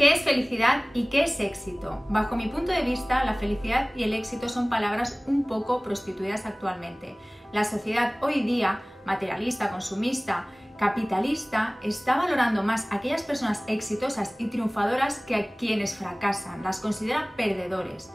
¿Qué es felicidad y qué es éxito? Bajo mi punto de vista, la felicidad y el éxito son palabras un poco prostituidas actualmente. La sociedad hoy día, materialista, consumista, capitalista, está valorando más a aquellas personas exitosas y triunfadoras que a quienes fracasan, las considera perdedores.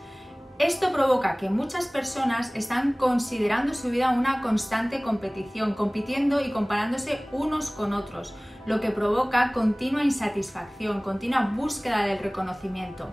Esto provoca que muchas personas están considerando su vida una constante competición, compitiendo y comparándose unos con otros, lo que provoca continua insatisfacción, continua búsqueda del reconocimiento.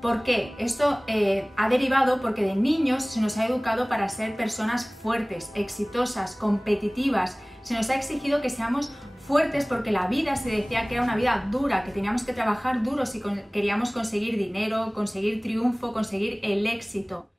¿Por qué? Esto eh, ha derivado porque de niños se nos ha educado para ser personas fuertes, exitosas, competitivas. Se nos ha exigido que seamos fuertes porque la vida se decía que era una vida dura, que teníamos que trabajar duro si queríamos conseguir dinero, conseguir triunfo, conseguir el éxito.